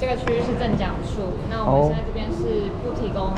这个区域是正讲处，那我们现在这边是不提供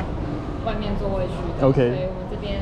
外面座位区的 OK 所以我们这边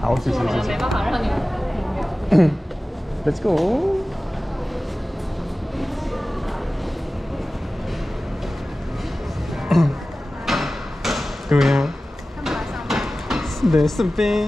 好，谢谢可能谢。没办法让你们 Let's go。怎么样？是的，是呗。